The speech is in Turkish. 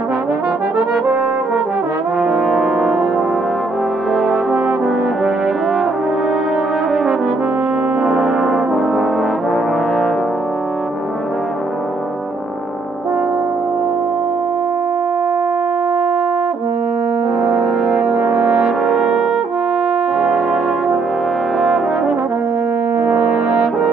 Müzik